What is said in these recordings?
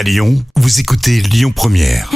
À Lyon, vous écoutez Lyon Première.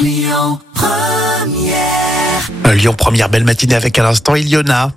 Euh, Lyon Première, belle matinée avec à l'instant Iliona.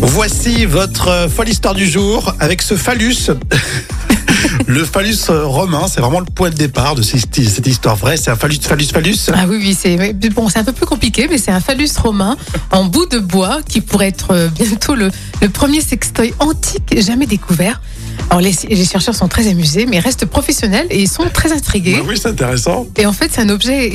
Voici votre euh, folle histoire du jour avec ce phallus. Le phallus euh, romain, c'est vraiment le point de départ de cette histoire vraie. C'est un phallus, phallus, phallus. Ah oui, oui, c'est mais bon, c'est un peu plus compliqué, mais c'est un phallus romain en bout de bois qui pourrait être euh, bientôt le, le premier sextoy antique jamais découvert. Alors les, les chercheurs sont très amusés, mais restent professionnels et ils sont très intrigués. Ah oui, c'est intéressant. Et en fait, c'est un objet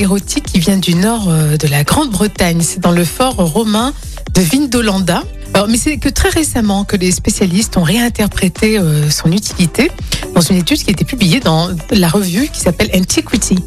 érotique qui vient du nord euh, de la Grande-Bretagne. C'est dans le fort romain de Vindolanda. Alors, mais c'est que très récemment que les spécialistes ont réinterprété euh, son utilité dans une étude qui a été publiée dans la revue qui s'appelle Antiquity.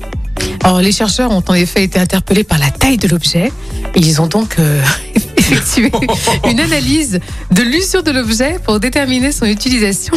Alors, les chercheurs ont en effet été interpellés par la taille de l'objet et ils ont donc euh, effectué une analyse de l'usure de l'objet pour déterminer son utilisation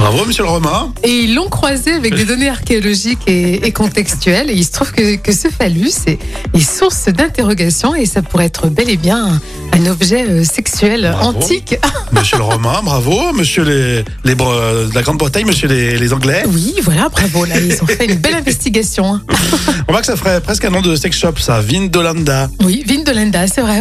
Bravo, monsieur le romain. et ils l'ont croisé avec des données archéologiques et, contextuelles. Et il se trouve que, que ce phallus est, est source d'interrogation et ça pourrait être bel et bien un, objet euh, sexuel Bravo. antique. Monsieur le romain, bravo. Monsieur les, les Bre- de la Grande-Bretagne, monsieur les, les Anglais. Oui, voilà, bravo. Là, ils ont fait une belle investigation. hein. On voit que ça ferait presque un nom de sex shop, ça. Vindolanda. Oui, Vindolanda, c'est vrai,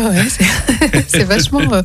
ouais, c'est- c'est vachement. euh,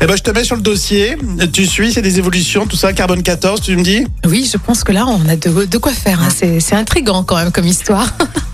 Eh ben, je te mets sur le dossier. Tu suis, c'est des évolutions, tout ça. Carbone 14, tu me dis? Oui, je pense que là, on a de, de quoi faire. hein. C'est c'est intriguant quand même comme histoire.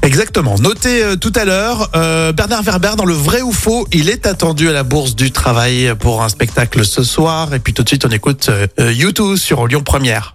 Exactement. Notez euh, tout à l'heure, euh, Bernard Werber dans le vrai ou faux, il est attendu à la Bourse du Travail pour un spectacle ce soir. Et puis tout de suite, on écoute euh, euh, YouTube sur Lyon Première.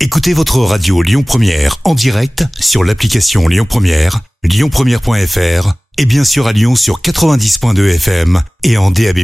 Écoutez votre radio Lyon Première en direct sur l'application Lyon Première, lyonpremière.fr et bien sûr à Lyon sur 90.2 FM et en DAB+.